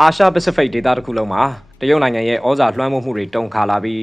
အာရှပစိဖိတ်ဒေသတစ်ခုလုံးမှာတရုတ်နိုင်ငံရဲ့ဩဇာလွှမ်းမိုးမှုတွေတုံခါလာပြီး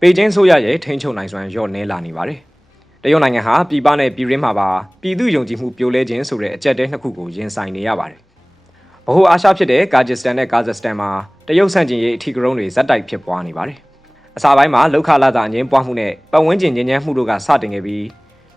ပေကျင်းဆိုရရဲ့ထိန်းချုပ်နိုင်စွမ်းလျော့နည်းလာနေပါတယ်။တရုတ်နိုင်ငံဟာပြည်ပနဲ့ပြည်ရင်းမှာပါပြည်သူယုံကြည်မှုပြိုလဲခြင်းဆိုတဲ့အကြက်တဲနှစ်ခုကိုရင်ဆိုင်နေရပါတယ်။ဗဟိုအာရှဖြစ်တဲ့ကာဂျစ်စတန်နဲ့ကာဇက်စတန်မှာတရုတ်ဆန့်ကျင်ရေးအထီးကရုံးတွေဇက်တိုက်ဖြစ်ပွားနေပါတယ်။အစာပိုင်းမှာလောက်ခလာတာအငင်းပွားမှုနဲ့ပတ်ဝန်းကျင်ညဉ့်ညမ်းမှုတို့ကစတင်ခဲ့ပြီး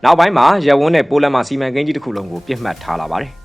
နောက်ပိုင်းမှာရဝန်းနဲ့ပိုလန်မှာစီမံကိန်းကြီးတစ်ခုလုံးကိုပြစ်မှတ်ထားလာပါတယ်။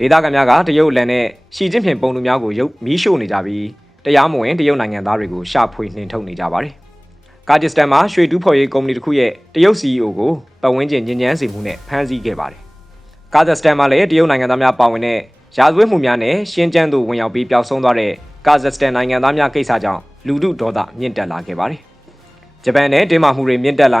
ဒေသခံများကတရုတ်လန်နဲ့ရှီကျင်းဖင်ပုံလူများကိုရုပ်မီးရှို့နေကြပြီးတရားမဝင်တရုတ်နိုင်ငံသားတွေကိုရှာဖွေနှင်ထုတ်နေကြပါတယ်။ကာဂျစ်စတန်မှာရွှေတူးဖော်ရေးကုမ္ပဏီတစ်ခုရဲ့တရုတ် CEO ကိုပတ်ဝန်းကျင်ညဉ့်ညမ်းစေမှုနဲ့ဖမ်းဆီးခဲ့ပါတယ်။ကာဂျစ်စတန်မှာလည်းတရုတ်နိုင်ငံသားများပါဝင်တဲ့ရာဇဝတ်မှုများနဲ့ရှင်းကျန်းသူဝင်ရောက်ပြီးပျောက်ဆုံးသွားတဲ့ကာဇက်စတန်နိုင်ငံသားများကိစ္စကြောင့်လူထုဒေါသမြင့်တက်လာခဲ့ပါတယ်။ဂျပန်နဲ့တင်းမာမှုတွေမြင့်တက်လာ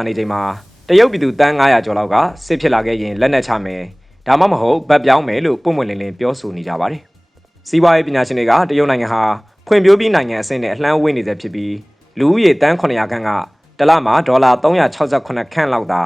နေချိန်မှာတရုတ်ပြည်သူတန်း900ကျော်လောက်ကစစ်ဖြစ်လာခဲ့ရင်လက်နက်ချမယ်။ ဒါမှမဟုတ်ဗတ်ပြောင်းမယ်လို့ပုံမှန်လင်းလင်းပြောဆိုနေကြပါတယ်။စီးပွားရေးပညာရှင်တွေကတရုတ်နိုင်ငံဟာဖွံ့ဖြိုးပြီးနိုင်ငံအဆင့်နဲ့အလှမ်းဝေးနေစေဖြစ်ပြီးလူဦးရေတန်း900ခန့်ကတလမှာဒေါ်လာ368ခန့်လောက်သာ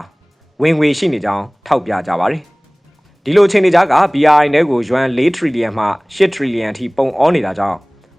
ဝင်ငွေရှိနေကြောင်းထောက်ပြကြပါတယ်။ဒီလိုချိန်နေကြက BRI နဲ့ကိုယွမ်4 trillion မှ8 trillion အထိပုံအောနေတာကြောင့်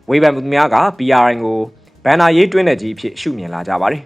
ဝေဖန်မှုများက BRI ကိုဘန်နာရေးတွင်းတဲ့ကြီးအဖြစ်ရှုမြင်လာကြပါတယ်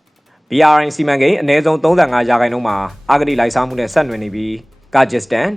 ။ BRI စီမံကိန်းအနည်းဆုံး35ရာခိုင်နှုန်းမှာအာဂတိလိုက်စားမှုနဲ့ဆက်နွယ်နေပြီး ကာဂျစ်စတန်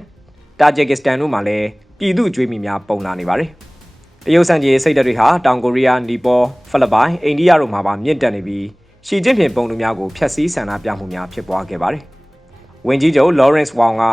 တာဂျစ်ကစ္စတန်တို့မှာလည်းပြည်သူ့ကြွေးမြီများပုံလာနေပါတယ်။တရုတ်စံကြီးစိတ်ဓာတ်တွေဟာတောင်ကိုရီးယား၊နီပေါ၊ဖိလစ်ပိုင်၊အိန္ဒိယတို့မှာပါမြင့်တက်နေပြီးရှီကျင်းပင်ပုံလူများကိုဖျက်ဆီးဆန္ဒပြမှုများဖြစ်ပွားခဲ့ပါတယ်။ဝင်ကြီးချုပ် Lawrence Wong က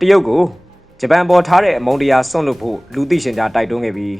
တရုတ်ကိုဂျပန်ပေါ်ထားတဲ့အမုန်းတရားဆွန့်လွတ်ဖို့လူသိရှင်ကြားတိုက်တွန်းခဲ့ပြီး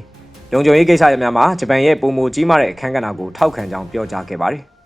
လုံခြုံရေးကိစ္စရပ်များမှာဂျပန်ရဲ့ပုံမူကြီးမားတဲ့အခမ်းကဏ္ဍကိုထောက်ခံကြောင်းပြောကြားခဲ့ပါတယ်။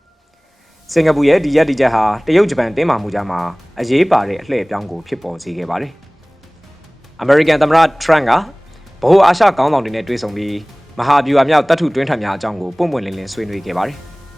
စင်ကာပူရဲ့ဒီရက်ဒီချက်ဟာတရုတ်ဂျပန်တင်းမာမှုကြားမှာအရေးပါတဲ့အလှည့်အပြောင်းကိုဖြစ်ပေါ်စေခဲ့ပါတယ်။ American သမ္မတ Trump ကဗဟိုအာရှကောင်းဆောင်တွေနဲ့တွေ့ဆုံပြီးမဟာဗျူဟာမြောက်တပ်ထုတွင်းထပ်များအကြောင်းကိုပုံပွင့်လင်းလင်းဆွေးနွေးခဲ့ပါတယ်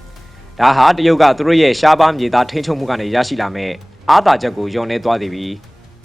။ဒါဟာတရုတ်ကသူတို့ရဲ့ရှားပါးမြေသားထိန်းချုပ်မှုကနေရရှိလာမဲ့အားသာချက်ကိုယုံနေသွားသည်ပြီး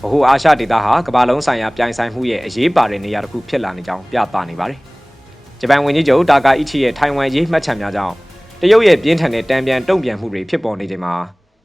ဗဟိုအာရှဒေသဟာကမ္ဘာလုံးဆိုင်ရာပြိုင်ဆိုင်မှုရဲ့အရေးပါတဲ့နေရာတစ်ခုဖြစ်လာနေကြောင်းပြသနေပါတယ်။ဂျပန်ဝန်ကြီးချုပ်တာကာအီချီရဲ့ထိုင်ဝမ်ရေးမှတ်ချက်များကြောင့် တရုတ်ရဲ့ပြင်းထန်တဲ့တံပြန်တုံ့ပြန်မှုတွေဖြစ်ပေါ်နေချိန်မှာ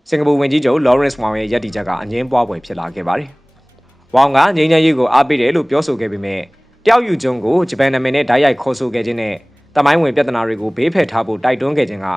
စင်ကာပူဝန်ကြီးချုပ်လော်ရန့်စ်ဝမ်ရဲ့ရည်တည်ချက်ကအငင်းပွားပွဲဖြစ်လာခဲ့ပါတယ်။ဝမ်ကငြိမ်းချမ်းရေးကိုအားပေးတယ်လို့ပြောဆိုခဲ့ပေမဲ့တယောက်ယူကျုံကိုဂျပန်နာမည်နဲ့ဓာတ်ရိုက်ခေါ်ဆိုခဲ့ခြင်းနဲ့တမိုင်းဝင်ပြဿနာတွေကိုဘေးဖယ်ထားဖို့တိုက်တွန်းခဲ့ခြင်းက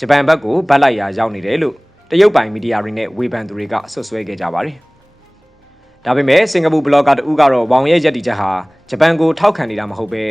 ဂျပန်ဘက်ကိုဗတ်လိုက်ရာရောက်နေတယ်လို့တရုတ်ပိုင်မီဒီယာတွေနဲ့ဝေဖန်သူတွေကဆွဆွဲခဲ့ကြပါတယ်။ဒါပေမဲ့စင်ကာပူဘလော့ဂါတဦးကတော့ဝေါင်ရဲ့ရည်တည်ချက်ဟာဂျပန်ကိုထောက်ခံနေတာမဟုတ်ပဲ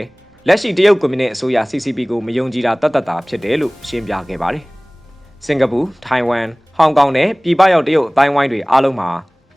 လက်ရှိတရုတ်ကွန်မြူနစ်အစိုးရ CCP ကိုမယုံကြည်တာတတ်တတ်တာဖြစ်တယ်လို့ရှင်းပြခဲ့ပါတယ်။စင်ကာပူ၊ထိုင်ဝမ်၊ဟောင်ကောင်နဲ့ပြည်ပရောက်တရုတ်အတိုင်းဝိုင်းတွေအားလုံးမှာ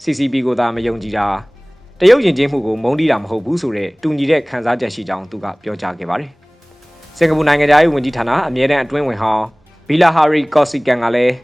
CCP ကိုသာမယုံကြည်တာတရုတ်ယဉ်ကျေးမှုကိုမုန်းတီးတာမဟုတ်ဘူးဆိုတဲ့တူညီတဲ့ခံစားချက်ရှိကြောင်းသူကပြောကြားခဲ့ပါတယ်။စင်ကာပူနိုင်ငံသားရေးဝန်ကြီးဌာနအမြဲတမ်းအတွင်းဝင်ဟောင်းဘီလာဟာရီကော့စီကန်ကလည်း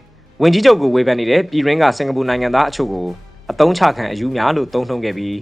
ဝန်ကြီးချုပ်ကိုဝေဖန်နေတဲ့ပြည်ရင်းကစင်ကာပူနိုင်ငံသားအချို့ကိုအတုံးချခံအယူများလို့သုံးနှုန်းခဲ့ပြီး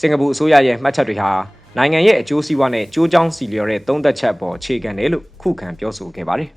စင်ကာပူအစိုးရရဲ့မှတ်ချက်တွေဟာ နိုင်ငံရဲ့အကျိုးစီးပွားနဲ့ကြိုးကြောင်းစီလျော်တဲ့သုံးသက်ချက်ပေါ်အခြေခံတယ်လို့ခုခံပြောဆိုခဲ့ပါတယ်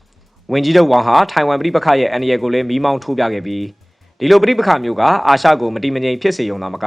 ။ဝန်ကြီးချုပ်ဝမ်ဟာထိုင်ဝမ်ပြည်ပခရဲ့အန်ဒီယကိုလည်းမီးမောင်းထိုးပြခဲ့ပြီးဒီလိုပြည်ပခမျိုးကအာရှကိုမတိမငြိမ်ဖြစ်စေုံသာမက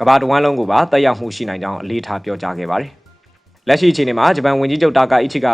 ကမ္ဘာတဝန်းလုံးကိုပါတက်ရောက်မှုရှိနိုင်ကြောင်းအလေးထားပြောကြားခဲ့ပါတယ်။လက်ရှိအချိန်မှာဂျပန်ဝန်ကြီးချုပ်တာကာအီချီက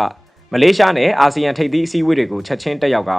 မလေးရှားနဲ့အာဆီယံထိပ်သီးအစည်းအဝေးတွေကိုချက်ချင်းတက်ရောက်က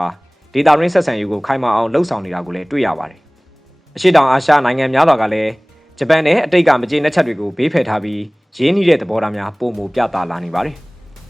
ဒေတာရင်းဆက်ဆံရေးကိုခိုင်မာအောင်လှုပ်ဆောင်နေတာကိုလည်းတွေ့ရပါတယ်။အရှိတောင်အာရှနိုင်ငံများစွာကလည်း ဂျပန်နဲ့အတိတ်ကမကျေနပ်ချက်တွေကိုဘေးဖယ်ထားပြီးရင်းနှီးတဲ့သဘောထားများပုံမူပြသလာနေပါတယ်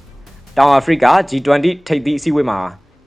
။တောင်အာဖရိက G20 ထိပ်သီးအစည်းအဝေးမှာ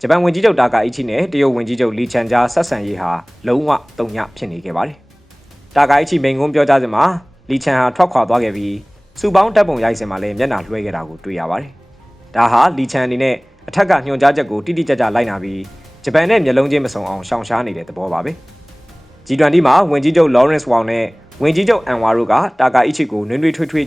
ဂျပန်ဝန်ကြီးချုပ်တာကာအီချီနဲ့တရုတ်ဝန်ကြီးချုပ်လီချန်ဂျာဆက်ဆံရေးဟာလုံးဝတုံ့ညဖြစ်နေခဲ့ပါတယ်။တာကာအီချီမိန်ကွန်းပြောကြားစဉ်မှာလီချန်ဟာထွက်ခွာသွားခဲ့ပြီးစူပေါင်းတပ်ပုံရိုက်စင်မှာလည်းမျက်နှာလွှဲခဲ့တာကိုတွေ့ရပါတယ်။ဒါဟာလီချန်အနေနဲ့အထက်ကညွှန်ကြားချက်ကိုတိတိကျကျလိုက်နာပြီးဂျပန်နဲ့မျက်လုံးချင်းမစုံအောင်ရှောင်ရှားနေတဲ့သဘောပါပဲ။ G20 မှာဝန်ကြီးချုပ် Lawrence Wong နဲ့ ဝန်ကြီးချုပ်အန်ဝါတို့ကတာကာအီချီကိုနွင်းနွေးထွေးထွေး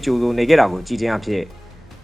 ကြိုးဆိုနေခဲ့တာကိုကြည်ချင်းအဖြစ်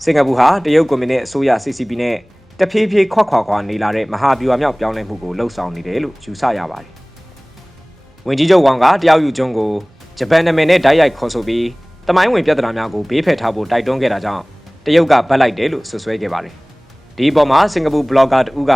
စင်ကာပူဟာတရုတ်ကွန်မြူနစ်အစိုးရ CCP နဲ့တဖြည်းဖြည်းခွက်ခွာခွာနေလာတဲ့မဟာဗျူဟာမြောက်ပြောင်းလဲမှုကိုလှုပ်ဆောင်နေတယ်လို့ယူဆရပါတယ်။ဝန်ကြီးချုပ်ဝမ်ကတယောက်ယူကျွန်းကိုဂျပန်နာမည်နဲ့ဓာတ်ရိုက်ခေါ်ဆိုပြီးတမိုင်းဝင်ပြဿနာများကိုဘေးဖယ်ထားဖို့တိုက်တွန်းခဲ့တာကြောင့်တရုတ်ကဗတ်လိုက်တယ်လို့ဆွဆွဲခဲ့ပါတယ်။ဒီအပေါ်မှာစင်ကာပူဘလော့ဂါတူက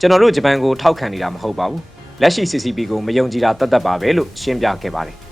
ကျွန်တော်တို့ဂျပန်ကိုထောက်ခံနေတာမဟုတ်ပါဘူး။လက်ရှိ CCP ကိုမယုံကြည်တာတတ်တတ်ပါပဲလို့ရှင်းပြခဲ့ပါတယ်။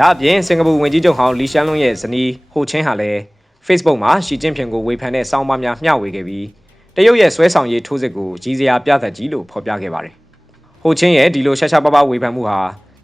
ဒါအပြင်စင်ကာပူဝန်ကြီးချုပ်ဟောင်းလီရှန်လွန်းရဲ့ဇနီးဟိုချင်းဟာလည်း Facebook မှာရှီကျင်းဖျင်ကိုဝေဖန်တဲ့စောင်းပါးများမျှဝေခဲ့ပြီးတရုတ်ရဲ့ဆွဲဆောင်ရေးထိုးစစ်ကိုကြီးစရာပြသက်ကြီးလို့ဖော်ပြခဲ့ပါတယ်။ဟိုချင်းရဲ့ဒီလိုရှာရှာပါပါဝေဖန်မှုဟာ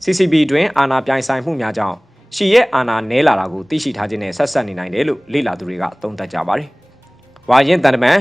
CCP တွင်အာဏာပြိုင်ဆိုင်မှုများကြောင့်ရှီရဲ့အာဏာနဲလာတာကိုသိရှိထားခြင်းနဲ့ဆက်ဆက်နေနိုင်တယ်လို့လေ့လာသူတွေကသုံးသပ်ကြပါတယ်။ဝါရင်တန်တမန်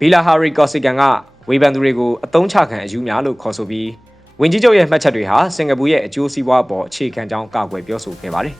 ဘီလာဟာရီကော့စီကန်ကဝေဖန်သူတွေကိုအတုံးချခံအယူများလို့ခေါ်ဆိုပြီး ဝင်ကြီးချုပ်ရဲ့မှတ်ချက်တွေဟာစင်ကာပူရဲ့အကျိုးစီးပွားပေါ်အခြေခံကြောင်းကာကွယ်ပြောဆိုခဲ့ပါတယ်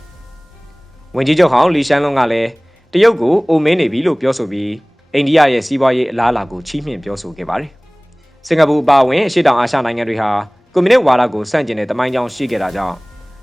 ။ဝင်ကြီးချုပ်ဟောင်းလီရှန်လွန်ကလည်းတရုတ်ကိုအိုမင်းနေပြီလို့ပြောဆိုပြီးအိန္ဒိယရဲ့စီးပွားရေးအလားအလာကိုချီးမြှင့်ပြောဆိုခဲ့ပါတယ်။စင်ကာပူအပါအဝင်အရှေ့တောင်အာရှနိုင်ငံတွေဟာကွန်မြူနစ်ဝါဒကိုဆန့်ကျင်တဲ့တမိုင်းကြောင်းရှိခဲ့တာကြောင့်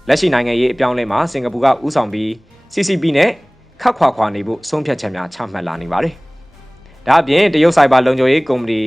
လက်ရှိနိုင်ငံရေးအပြောင်းလဲမှာစင်ကာပူကဥဆောင်ပြီး CCP နဲ့ခတ်ခွာခွာနေဖို့ဆုံးဖြတ်ချက်များချမှတ်လာနေပါတယ်။ဒါအပြင်တရုတ်ဆိုင်ဘာလုံခြုံရေးကုမ္ပဏီ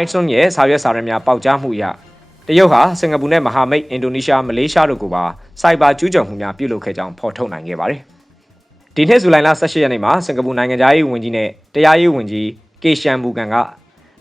iSun ရဲ့စာရွက်စာတမ်းများပေါက်ကြားမှုအရ တရုတ်ဟာစင်ကာပူနဲ့မဟာမိတ်အင်ဒိုနီးရှားမလေးရှားတို့ကိုပါစိုက်ဘာကျူးကျော်မှုများပြုလုပ်ခဲ့ကြောင်းဖော်ထုတ်နိုင်ခဲ့ပါတယ်။ဒီနှစ်ဇူလိုင်လ18ရက်နေ့မှာစင်ကာပူနိုင်ငံသားရေးဝန်ကြီးနဲ့တရားရေးဝန်ကြီးကေရှန်ဘူကန်က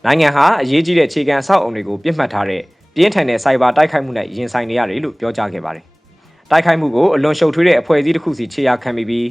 နိုင်ငံဟာအရေးကြီးတဲ့အခြေခံအဆောက်အအုံတွေကိုပြစ်မှတ်ထားတဲ့ပြင်းထန်တဲ့စိုက်ဘာတိုက်ခိုက်မှုနဲ့ရင်ဆိုင်နေရတယ်လို့ပြောကြားခဲ့ပါတယ်။တိုက်ခိုက်မှုကိုအလွန်ရှုပ်ထွေးတဲ့အဖွဲ့အစည်းတစ်ခုစီခြေရာခံပြီးပြီး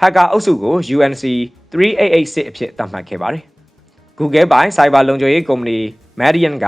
ဟက်ကာအုပ်စုကို UNC 3886အဖြစ်သတ်မှတ်ခဲ့ပါတယ်။ Google ပိုင် Cyber လုံခြုံရေးကုမ္ပဏီ Median က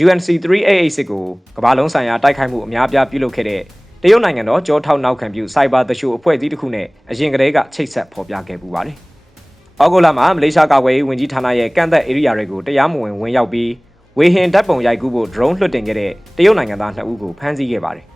UNC 3886ကိုကမ္ဘာလုံးဆိုင်ရာတိုက်ခိုက်မှုအများအပြားပြုလုပ်ခဲ့တဲ့တရုတ်နိုင်ငံတော်ကြောထောက်နောက်ခံပြု Cyber တရှို့အဖွဲ့အစည်းတစ်ခုနဲ့အရင်ကတည်းကချိတ်ဆက်ဖော်ပြခဲ့ပူပါတယ်။အောက်ဂိုလာမှာမလေးရှားကာကွယ်ရေးဝန်ကြီးဌာနရဲ့ကန့်သက် area တွေကိုတရားမဝင်ဝင်ရောက်ပြီးဝေဟင်ဓာတ်ပုံရိုက်ကူးဖို့ drone လွှတ်တင်ခဲ့တဲ့တရုတ်နိုင်ငံသား2ဦးကိုဖမ်းဆီးခဲ့ပါတယ်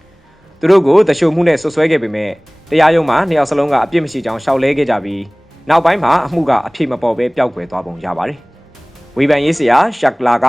။သူတို့ကိုတရှို့မှုနဲ့ဆွဆွဲခဲ့ပေမဲ့တရားရုံးမှာနှစ်ယောက်စလုံးကအပြစ်မရှိကြောင်းရှောက်လဲခဲ့ကြပြီးနောက်ပိုင်းမှာအမှုကအဖြစ်မပေါ်ပဲပျောက်ကွယ်သွားပုံရပါတယ်။ဝေဖန်ရေးဆရာရှက်လာက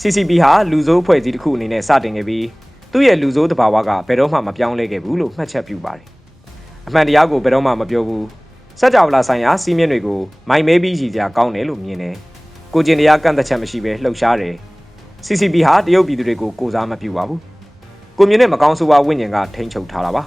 CCP ဟာလူဆိုးအဖွဲ့အစည်းတစ်ခုအနေနဲ့စတင်ခဲ့ပြီးသူ့ရဲ့လူဆိုးတဘာဝကဘယ်တော့မှမပြောင်းလဲခဲ့ဘူးလို့မှတ်ချက်ပြုပါတယ်။အမှန်တရားကိုဘယ်တော့မှမပြောဘူး။စက်ကြဝဠာဆိုင်ရာစီးမြင့်တွေကိုမိုင်မဲပြီးရည်ကြကောင်းတယ်လို့မြင်တယ်။ကိုကျင်တရားကန့်သက်ချက်မရှိဘဲလှုပ်ရှားတယ်။ CCP ဟာတရုတ်ပြည်သူတွေကိုကိုစားမပြုပါဘူး။ကွန်မြူနစ်မကောင်းဆိုးဝါးဝိညာဉ်ကထိန်းချုပ်ထားတာပါ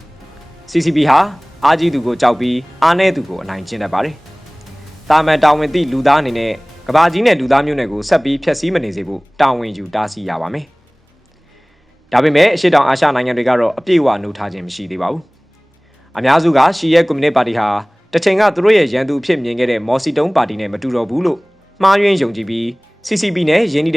။ CCP ဟာအာကြီးသူကိုကြောက်ပြီးအားနည်းသူကိုအနိုင်ကျင့်တတ်ပါတယ်။တာမန်တာဝန်သိလူသားအနေနဲ့ ကဘာကြီးနဲ့လူသားမျိုးနွယ်ကိုဆက်ပြီးဖျက်ဆီးမနေစေဖို့တာဝန်ယူတားဆီးရပါမယ်။ဒါပေမဲ့အရှိတောင်အာရှနိုင်ငံတွေကတော့အပြည့်အဝနှုတ်ထားခြင်းမရှိသေးပါဘူး။အများစုကရှီရဲကွန်မြူနစ်ပါတီဟာတစ်ချိန်ကသူတို့ရဲ့ရန်သူအဖြစ်မြင်ခဲ့တဲ့မော်စီတုံးပါတီနဲ့မတူတော့ဘူးလို့မှားယွင်းယုံကြည်ပြီး CCP နဲ့ရင်းနှီး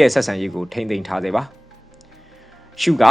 တဲ့ဆက်ဆံရေးကိုထိမ့်သိမ်းထားသေးပါ။ရှုက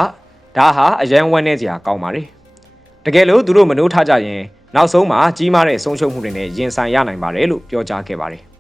ဒါဟာအရန်ဝမ်းနေစရာကောင်းပါတယ်။တကယ်လို့သူတို့မနှိုးထားကြရင်နောက်ဆုံးမှာကြီးမားတဲ့ဆုံးရှုံးမှုတွေနဲ့ရင်ဆိုင်ရနိုင်ပါတယ်လို့ပြောကြားခဲ့ပါတယ်။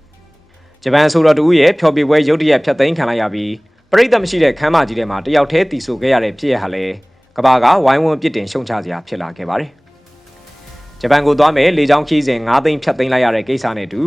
ဂျပန်ဆိုတော်တူရဲ့ဖျော်ပြပွဲရုတ်တရက်ဖျက်သိမ်းခံလိုက်ရပြီးပရိသတ်မရှိတဲ့ခမ်းမကြီးထဲမှာတယောက်တည်းတီဆိုခဲ့ရတဲ့ဖြစ်ရဟာလဲကဘာကဝိုင်းဝန်းပြစ်တင်ရှုံချစရာဖြစ်လာခဲ့ပါတယ်။ဂျပန်ကိုသွားမယ်လေကြောင်းခီးစဉ်9သိန်းဖြတ်သိမ်းလိုက်ရတဲ့ကိစ္စနဲ့တူ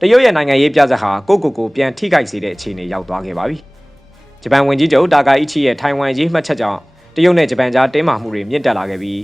တရုတ်ရဲ့နိုင်ငံရေးပြဿနာဟာကိုကိုကိုပြန်ထိခိုက်စေတဲ့အခြေအနေရောက်သွားခဲ့ပါပြီ။ဂျပန်ဝန်ကြီးချုပ်တာကာအီချီရဲ့ထိုင်ဝမ်ရေးမှတ်ချက်ကြောင့်တရုတ်နဲ့ဂျပန်ကြားတင်းမာမှုတွေမြင့်တက်လာခဲ့ပြီး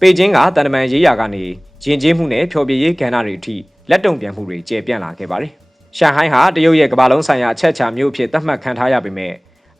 ပေကျင်းကတန်တမန်ရေးရာကနေယဉ်ကျေးမှုနဲ့ဖျော်ဖြေရေးကဏ္ဍတွေအထိလက်တုံပြန်မှုတွေကျေပြန့်လာခဲ့ပါတယ်။ ရှန်ဟိုင်းဟာတရုတ်ရဲ့ကမ္ဘာလုံးဆိုင်ရာအချက်ချာမြို့အဖြစ်သတ်မှတ်ခံထားရပေမဲ့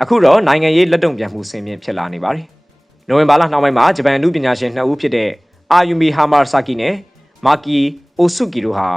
အခုတော့နိုင်ငံရေးလက်တုံပြန်မှုဆင်မြင့်ဖြစ်လာနေပါတယ်။နိုဝင်ဘာလနှောင်းပိုင်းမှာဂျပန်လူပညာရှင်နှစ်ဦးဖြစ်တဲ့အာယူမီဟာမာဆာကီနဲ့မာကီအိုဆုကီတို့ဟာ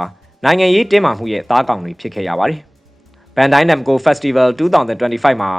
နိုင်ငံရေးတင်းမာမှုရဲ့သားကောင်တွေဖြစ်ခဲ့ရပါတယ်။ Bandai Namco Festival 2025မှာ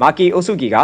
မာကီအိုဆုကီက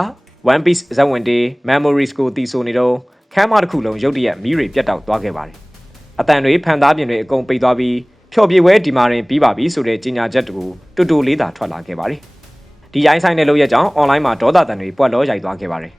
One Piece ဇဝင်တေး Memories ကိုတီးဆိုနေတော့ခမ်းမတစ်ခုလုံးရုတ်တရက်မီးတွေပြတ်တောက်သွားခဲ့ပါတယ်။အတန်တွေဖန်သားပြင်တွေအကုန်ပိတ်သွားပြီး ဖျော်ပြပွဲဒီမာရင်ပြီးပါပြီဆိုတဲ့ကြေညာချက်တူတူတူလေးသာထွက်လာခဲ့ပါတယ်။ဒီရိုင်းဆိုင်တဲ့လို့ရကြောင်း online မှာဒေါသတန်တွေပွက်လောရိုက်သွားခဲ့ပါတယ်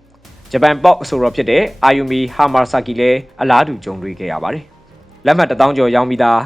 ။ဂျပန် pop အဆိုတော်ဖြစ်တဲ့ Ayumi Hamasaki လည်းအလားတူကြုံတွေ့ခဲ့ရပါတယ်။လက်မှတ်1000ကျော်ရောင်းပြီးသား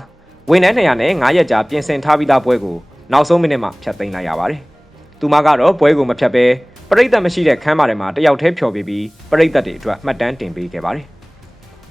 ဝန်ထမ်း200နဲ့9ရက်ကြာပြင်ဆင်ထားပြီးသားပွဲကိုနောက်ဆုံးမိနစ်မှာဖျက်သိမ်းလိုက်ရပါတယ်။သူမကတော့ပွဲကိုမဖျက်ဘဲပရိသတ်မရှိတဲ့ခန်းမထဲမှာတယောက်တည်းဖျော်ပြပြီးပရိသတ်တွေအတွက်မှတ်တမ်းတင်ပေးခဲ့ပါတယ်။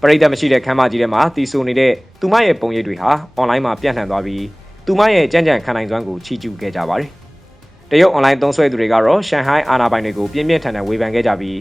ပရိသတ်မရှိတဲ့ခန်းမကြီးထဲမှာတီဆိုနေတဲ့သူမရဲ့ပုံရိပ်တွေဟာအွန်လိုင်းမှာပြန့်နှံ့သွားပြီးသူမရဲ့ကြံ့ကြံ့ခံနိုင်စွမ်းကိုချီးကျူးခဲ့ကြပါတယ်။တရုတ်အွန်လိုင်းသုံးစွဲသူတွေကတော့ရှန်ဟိုင်းအာဏာပိုင်တွေကိုပြင်းပြင်းထန်ထန်ဝေဖန်ခဲ့ကြပြီး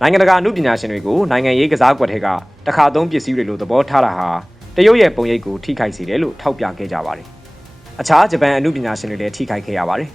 နိုင်ငံတကာအမှုပညာရှင်တွေကိုနိုင်ငံရေးကစားကွက်ထဲကတခါသုံးပစ္စည်းတွေလိုသဘောထားတာဟာတရုတ်ရဲ့ပုံရိပ်ကိုထိခိုက်စေတယ်လို့ထောက်ပြခဲ့ကြပါတယ်။အခြားဂျပန်အမှုပညာရှင်တွေလည်းထိခိုက်ခဲ့ရပါတယ်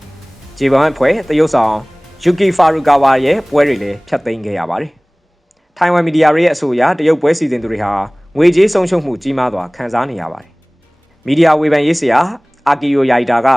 ။ဂျေဘန်အဖွဲ့တရုတ်ဆောင်ယူကီဖာရူကာဝါရဲ့ပွဲတွေလည်းဖျက်သိမ်းခဲ့ရပါတယ်။ ထိုင်ဝမ်မီဒီယာတွေရဲ့အဆိုအရတရုတ်ပွဲစီစဉ်သူတွေဟာငွေကြေးဆုံးရှုံးမှုကြီးမားစွာခံစားနေရပါတယ်။မီဒီယာဝေဖန်ရေးဆရာအာကီယိုယာီတာက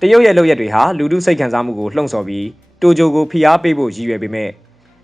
တရုတ်ရဲ့လုပ်ရက်တွေဟာလူမှုစိတ်ခံစားမှုကိုလှုံ့ဆော်ပြီးတိုဂျိုကိုဖိအားပေးဖို့ရည်ရွယ်ပေမဲ့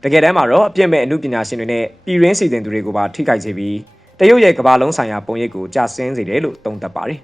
တကယ်တမ်းမှာတော့အပြစ်မဲ့အမှုပညာရှင်တွေနဲ့ပြည်ရင်းစီစဉ်သူတွေကိုပါထိခိုက်စေပြီးတရုတ်ရဲ့ကမ္ဘာလုံးဆိုင်ရာပုံရိပ်ကိုကျဆင်းစေတယ်လို့သုံးသပ်ပါတယ်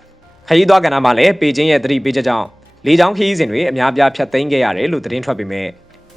။ခရီးသွားကဏ္ဍမှာလည်းပေကျင်းရဲ့သတိပေးချက်ကြောင့်လေကြောင်းခရီးစဉ်တွေအများပြားဖျက်သိမ်းခဲ့ရတယ်လို့သတင်းထွက်ပေမဲ့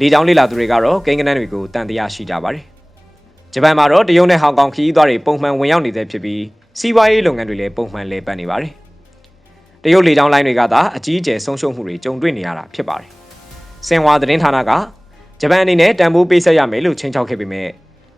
လေကြောင်းလေလာသူတွေကတော့ကိန်းဂဏန်းတွေကိုတန်တရားရှိကြပါတယ်။ဂျပန်မှာတော့တရုတ်နဲ့ဟောင်ကောင်ခရီးသွားတွေပုံမှန်ဝင်ရောက်နေတဲ့ဖြစ်ပြီးစီးပွားရေးလုပ်ငန်းတွေလည်းပုံမှန်လည်ပတ်နေပါတယ်။တရုတ်လေကြောင်းလိုင်းတွေကသာအကြီးအကျယ်ဆုံးရှုံးမှုတွေကြုံတွေ့နေရတာဖြစ်ပါတယ်။စင်ဝါသတင်းဌာနကဂျပန်အနေနဲ့တန်ဖိုးပေးဆက်ရမယ်လို့ချိန်ချောက်ခဲ့ပေမဲ့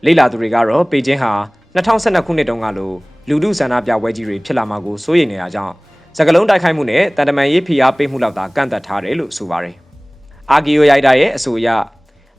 လေလာသူတွေကတော့ပေကျင်းဟာ2012ခုနှစ်တုန်းကလိုလူထုဆန္ဒပြပွဲကြီးတွေဖြစ်လာမှာကိုစိုးရိမ်နေတာကြောင့်စကလုံးတိုက်ခိုက်မှုနဲ့တန်တမန်ရေးဖိအားပေးမှုလောက်သာကန့်သက်ထားတယ်လို့ဆိုပါတယ်။ အာဂီယိုရိုက်တာရဲ့အဆိုအရ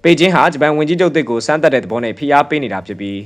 ပေကျင်းဟာဂျပန်ဝန်ကြီးချုပ်တစ်ကိုစမ်းသပ်တဲ့သဘောနဲ့ဖိအားပေးနေတာဖြစ်ပြီး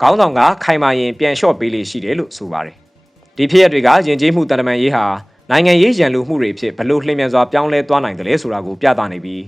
ခေါင်းဆောင်ကခိုင်မာရင်ပြန်လျှော့ပေးလေရှိတယ်လို့ဆိုပါတယ်။ဒီဖြစ်ရပ်တွေကယဉ်ကျေးမှုတန်တမန်ရေးဟာနိုင်ငံရေးရန်လိုမှုတွေဖြစ်ဘလို့လှည့်မြန်စွာပြောင်းလဲသွားနိုင်တယ်လဲဆိုတာကိုပြသနေပြီး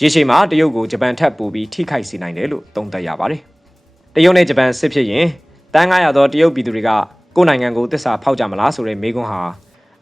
ရေရှည်မှာတရုတ်ကိုဂျပန်ထက်ပိုပြီးထိခိုက်စေနိုင်တယ်လို့သုံးသပ်ရပါတယ်။တရုတ်နဲ့ဂျပန်စစ်ဖြစ်ရင်တန်း900သောတရုတ်ပြည်သူတွေကကိုယ်နိုင်ငံကိုတစ္ဆာဖောက်ကြမလားဆိုတဲ့မေးခွန်းဟာ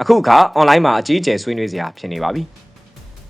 အခုအခါအွန်လိုင်းမှာအကြီးအကျယ်ဆွေးနွေးစရာဖြစ်နေပါပြီ။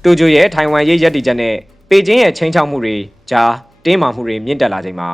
တိုကျိုရဲ့ထိုင်ဝမ်ရေးရည်တည်ချက်နဲ့ပေကျင်းရဲ့ချင်းချောက်မှုတွေကြားတင်းမာမှုတွေမြင့်တက်လာချိန်မှာ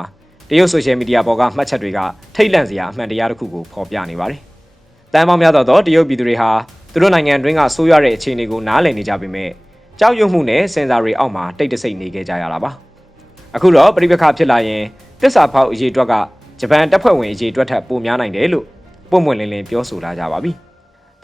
တရုတ်ဆိုရှယ်မီဒီယာပေါ်ကမှတ်ချက်တွေကထိတ်လန့်စရာအမှန်တရားတစ်ခုကိုဖော်ပြနေပါတယ်။တန်ပေါင်းများသောတရုတ်ပြည်သူတွေဟာသူတို့နိုင်ငံတွင်းကဆိုးရွားတဲ့အခြေအနေကိုနားလည်နေကြပေမဲ့ကြောက်ရွံ့မှုနဲ့စင်စာတွေအောက်မှာတိတ်တဆိတ်နေခဲ့ကြရတာပါ။အခုတော့ပြိပခဖြစ်လာရင်တစ္ဆာဖောက်အရေးအတွက်ကဂျပန်တပ်ဖွဲ့ဝင်အရေးအတွက်ထပ်ပိုများနိုင်တယ်လို့ပုံမှန်လင်းလင်းပြောဆိုလာကြပါပြီ။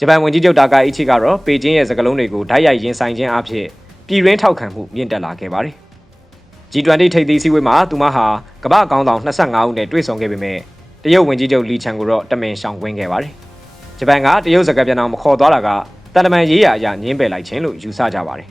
ဂျပန်ဝန်ကြီးချုပ်တာကာအီချီကတော့ပေကျင်းရဲ့စကားလုံးတွေကိုဓာတ်ရိုက်ရင်ဆိုင်ခြင်းအဖြစ်ပြည်ရင်းထောက်ခံမှုမြင့်တက်လာခဲ့ပါတယ်။ G20 ထိပ်သီးစည်းဝေးမှာသူမဟာကမ္ဘာအကောင်းဆောင်25ဦးနဲ့တွေ့ဆုံခဲ့ပေမဲ့တရုတ်ဝန်ကြီးချုပ်လီချန်ကိုတော့တမင်ရှောင်ကွင်းခဲ့ပါတယ်။ဂျပန်ကတရုတ်စကားပြန်အောင်မခေါ်သွားတာကတန်တမန်ရေးရာအရညင်းပယ်လိုက်ခြင်းလို့ယူဆကြပါတယ်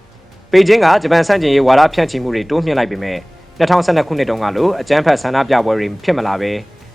။ပေကျင်းကဂျပန်ဆန့်ကျင်ရေးဝါဒဖြန့်ချီမှုတွေတိုးမြှင့်လိုက်ပေမဲ့2012ခုနှစ်တုန်းကလိုအကြမ်းဖက်ဆန္ဒပြပွဲတွေဖြစ်မလာဘဲ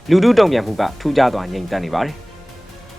လူထုတုံ့ပြန်မှုကထူးခြားစွာငြိမ်သက်နေပါတယ်။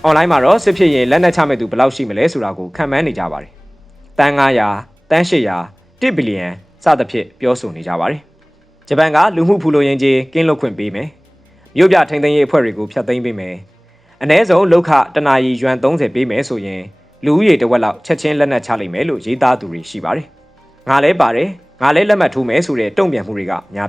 online မှာတော့စစ်ဖြစ်ရင်လက်နက်ချမဲ့သူဘယ်လောက်ရှိမလဲဆိုတာကိုခံမှန်းနေကြပါတယ်။တန်း900တန်း800 1ဘီလီယံစသဖြင့်ပြောဆိုနေကြပါတယ်။ဂျပန်ကလူမှုဖူလိုရင်းကြီးကင်းလွတ်ခွင့်ပေးမယ်။မြို့ပြထိန်းသိမ်းရေးအဖွဲ့တွေကိုဖျက်သိမ်းပေးမယ်။အ ਨੇ ဆုံးလောက်ခတနာရီယွမ်30ပေးမယ်ဆိုရင်လူဦးရေတစ်ဝက်လောက်ချက်ချင်းလက်နက်ချလိမ့်မယ်လို့ရေးသားသူတွေရှိပါတယ်။ငါလဲပါတယ်ငါလဲလက်မှတ်ထိုးမယ်ဆိုတဲ့တုံ့ပြန်မှုတွေကများ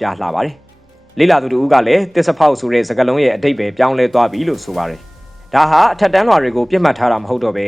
ပြားလှပါတယ်။လိလာသူတို့ကလည်းတစ်စဖောက်ဆိုတဲ့စကားလုံးရဲ့အတိတ်ပဲပြောင်းလဲသွားပြီလို့ဆိုပါတယ်။ ဒါဟာအထက်တန်းလွှာတွေကိုပြစ်မှတ်ထားတာမဟုတ်တော့ပဲ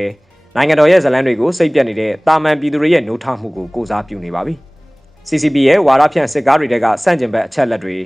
နိုင်ငံတော်ရဲ့ဇလန်းတွေကိုစိတ်ပြတ်နေတဲ့တာမန်ပြည်သူတွေရဲ့နှိုးထောင်မှုကိုကိုစားပြုနေပါပြီ။ CCP ရဲ့ဝါရဖြန့်စစ်ကားတွေတဲကစန့်ကျင်ဘက်အချက်လက်တွေ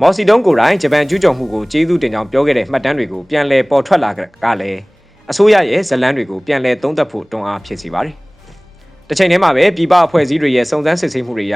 မော်စီတုံးကိုယ်တိုင်ဂျပန်ကျူးကျော်မှုကိုကျေးဇူးတင်ကြောင်းပြောခဲ့တဲ့မှတ်တမ်းတွေကိုပြန်လည်ပေါ်ထွက်လာကလည်းအစိုးရရဲ့ဇလန်းတွေကိုပြန်လည်သုံးသပ်ဖို့တွန်းအားဖြစ်စီပါတယ်။တစ်ချိန်တည်းမှာပဲပြည်ပအဖွဲ့အစည်းတွေရဲ့စုံစမ်းစစ်ဆေးမှုတွေရ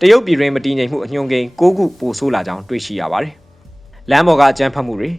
တရုတ်ပြည်တွင်မတည်ငြိမ်မှုအညွှန်းကိန်း၉ခုပိုဆိုးလာကြောင်းတွေ့ရှိရပါတယ်။လမ်းပေါ်ကအကြမ်းဖက်မှုတွေ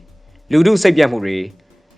လူထုစိတ်ပြတ်မှုတွေ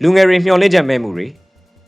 လူငယ်တွေမျှော်လင့်ချက်မဲ့မှုတွေ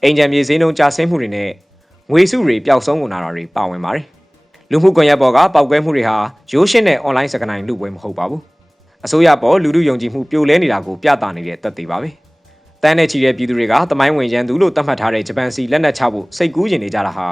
အိမ်ကြံမြေစင်းလုံးကြာဆင်းမှုတွေနဲ့ငွေစုတွေပျောက်ဆုံးကုန်တာတွေပါဝင်ပါတယ်။လူမှုကွန်ရက်ပေါ်ကပောက်ကွဲမှုတွေဟာရိုးရှင်းတဲ့ online စကားနိုင်လူပွဲမဟုတ်ပါဘူး။အစိုးရပေါ်လူထုယုံကြည်မှုပြိုလဲနေတာကိုပြသနေတဲ့သက်သေပါပဲ။တန်းနဲ့ချီတဲ့ပြည်သူတွေကတမိုင်းဝင်ရန်သူလို့သတ်မှတ်ထားတဲ့ဂျပန်စီလက်နက်ချဖို့စိတ်ကူးရင်နေကြတာဟာ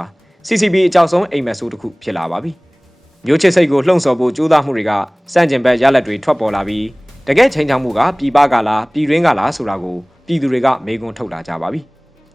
CCP အကြောက်ဆုံးအိမ်မက်ဆိုးတစ်ခုဖြစ်လာပါပြီ။မျိုးချစ်စိတ်ကိုလှုံ့ဆော်ဖို့ကြိုးစားမှုတွေကစန့်ကျင်ဘက်ရလက်တွေထွက်ပေါ်လာပြီး တကယ်ချိန်ချောင်းမှုကပြည်ပကလားပြည်တွင်းကလားဆိုတာကိုပြည်သူတွေကမေးခွန်းထုတ်လာကြပါပြီ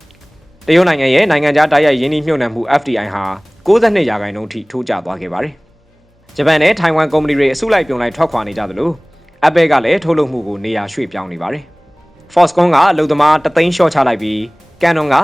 ။တရုတ်နိုင်ငံရဲ့နိုင်ငံခြားတိုက်ရိုက်ရင်းနှီးမြှုပ်နှံမှု FDI ဟာ62ရာခိုင်နှုန်းထိထိုးကျသွားခဲ့ပါတယ်။ဂျပန်နဲ့ထိုင်ဝမ်ကုမ္ပဏီတွေအစုလိုက်ပြုံလိုက်ထွက်ခွာနေကြသလို Apple ကလည်းထုတ်လုပ်မှုကိုနေရာရွှေ့ပြောင်းနေပါတယ်။ Foxconn ကအလုပ်သမားတသိန်းရှော့ချလိုက်ပြီး Canon က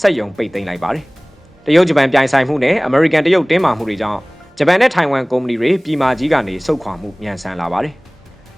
စက်ရုံပိတ်သိမ်းလိုက်ပါတယ်။တရုတ်ဂျပန်ပြိုင်ဆိုင်မှုနဲ့ American တရုတ်တင်းမာမှုတွေကြောင့်ဂျပန်နဲ့ထိုင်ဝမ်ကုမ္ပဏီတွေပြည်မာကြီးကနေစုတ်ခွာမှုမြန်ဆန်လာပါတယ်။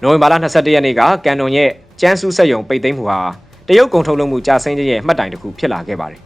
နိုဝင်ဘာလ22ရက်နေ့က Canon ရဲ့ကျန်းစုစက်ရုံပိတ်သိမ်းမှုဟာတရုတ်ကုန်ထုတ်လုပ်မှုကြာဆင်းခြင်းရဲ့မှတ်တိုင်တစ်ခုဖြစ်လာခဲ့ပါတယ်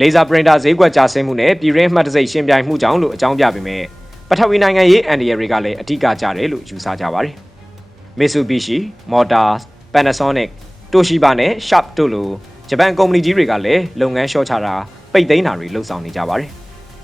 လေဆာပရင်တာဈေးကွက်ကျဆင်းမှုနဲ့ပြည်ရင်းမှတ်တစိတ်ရှင်ပြိုင်မှုကြောင့်လို့အကြောင်းပြပေမဲ့ပထဝီနိုင်ငံရေးအန်ဒီရတွေကလည်းအဓိကကျတယ်လို့ယူဆကြပါတယ်။ Mitsubishi, Motors, Panasonic, Toshiba နဲ့ Sharp တို့လိုဂျပန်ကုမ္ပဏီကြီးတွေကလည်းလုပ်ငန်းလျှော့ချတာပိတ်သိမ်းတာတွေလှုပ်ဆောင်နေကြပါတယ်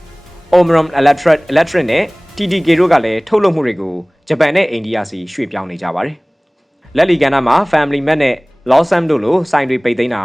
။ Omron Electric Electric နဲ့ TTK တို့ကလည်းထုတ်လုပ်မှုတွေကို ဂျပန်နဲ့အိန္ဒိယစီရွှေ့ပြောင်းနေကြပါတယ်။လက်လီကန်နာမှာ Family Mart နဲ့ Lawson တို့လိုဆိုင်တွေပိတ်သိမ်းတာ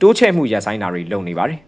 တိုးချဲ့မှုရပ်ဆိုင်းတာတွေလုပ်နေပါတယ်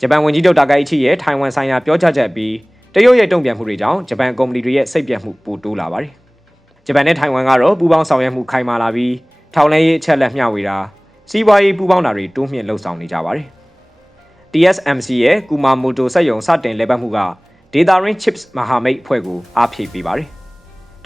ဂျပန်ဝန်ကြီးချုပ်တာကာအီချီရဲ့ထိုင်ဝမ်ဆိုင်ရာပြောကြားချက်ပြီးတရုတ်ရဲ့တုံ့ပြန်မှုတွေကြောင့်ဂျပန်ကုမ္ပဏီတွေရဲ့စိတ်ပြတ်မှုပိုတိုးလာပါတယ်။ဂျပန်နဲ့ထိုင်ဝမ်ကတော့ပူးပေါင်းဆောင်ရွက်မှုခိုင်မာလာပြီးထောင်လဲရေးအချက်လက်မျှဝေတာစီးပွားရေးပူးပေါင်းတာတွေတိုးမြင့်လှုပ်ဆောင်နေကြပါတယ်။ TSMC ရဲ့ကူမာမိုတိုစက်ရုံစတင်လဲပတ်မှုက Data Ring Chips မဟာမိတ်အဖွဲ့ကိုအားဖြည့်ပေးပါတယ်။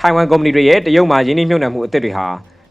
ထိုင်ဝမ်ကုမ္ပဏီတွေရဲ့တရုတ်မှာရင်းနှီးမြှုပ်နှံမှုအသစ်တွေဟာ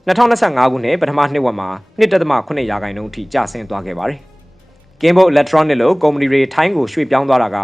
2025ခုနှစ်ပထမနှစ်ဝက်မှာ1.8ရာခိုင်နှုန်းထိကျဆင်းသွားခဲ့ပါတယ်။ Gimbal Electronic လို့ကုမ္ပဏီတွေထိုင်းကိုရွှေ့ပြောင်းသွားတာက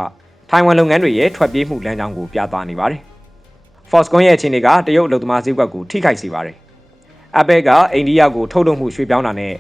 ထိုင်ဝမ်လုပ်ငန်းတွေရဲ့ထွက်ပြေးမှုလမ်းကြောင်းကိုပြသနေပါတယ်။ Foxconn ရဲ့အခြေအနေကတရုတ်အလုပ်သမားဈေးကွက်ကိုထိခိုက်စေပါတယ်။ Apple ကအိန္ဒိယကိုထုတ်လုပ်မှုရွှေ့ပြောင်းတာနဲ့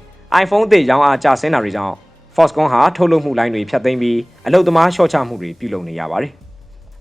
iPhone သစ်ရောင်းအားကျဆင်းတာတွေကြောင့် Foxconn ဟာထုတ်လုပ်မှုလိုင်းတွေဖျက်သိမ်းပြီးအလုပ်သမားလျှော့ချမှုတွေပြုလုပ်နေရပါတယ်။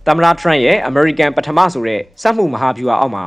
သမ္မတ Trump ရဲ့ American ပထမဆိုတဲ့စက်မှုမဟာဗျူဟာအောက်မှာ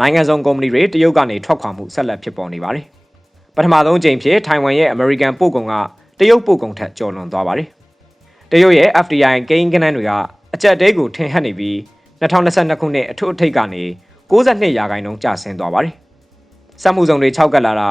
နိုင်ငံစုံကုမ္ပဏီတွေတရုတ်ကနေထွက်ခွာမှုဆက်လက်ဖြစ်ပေါ်နေပါတယ်။ပထမဆုံးကြိမ်ဖြစ်ထိုင်ဝမ်ရဲ့ American ပို့ကုန်ကတရုတ်ပို့ကုန်ထက်ကျော်လွန်သွားပါတယ်။တရုတ်ရဲ့ FDI ကိန်းကနန်းတွေကအကြက်တဲကိုထင်ဟပ်နေပြီး2022ခုနှစ်အထွတ်အထိပ်ကနေ62ရာခိုင်နှုန်းကျဆင်းသွားပါတယ်။စက်မှုစုံတွေ၆ကပ်လာတာ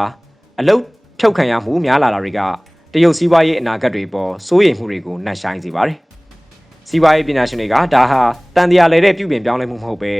အလုတ်ဖြုတ်ခံရမှုများလာတာတွေကတရုတ်စီးပွားရေးအနာဂတ်တွေပေါ်စိုးရိမ်မှုတွေကိုနှက်ဆိုင်စေပါတယ်။ စီးပွားရေးပညာရှင်တွေကဒါဟာတန်တရားလဲတဲ့ပြုပြင်ပြောင်းလဲမှုမဟုတ်ပဲ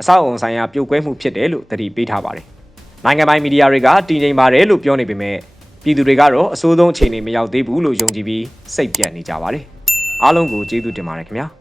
အဆောက်အုံဆိုင်ရာပြိုကွဲမှုဖြစ်တယ်လို့သတိပေးထားပါတယ်။နိုင်ငံပိုင်မီဒီယာတွေကတည်ငြိမ်ပါတယ်လို့ပြောနေပေမဲ့ပြည်သူတွေကတော့အဆိုးဆုံးအခြေအနေမရောက်သေးဘူးလို့ယုံကြည်ပြီးစိတ်ပြတ်နေကြပါတယ်။အားလုံးကိုကျေးဇူးတင်ပါတယ်ခင်ဗျာ။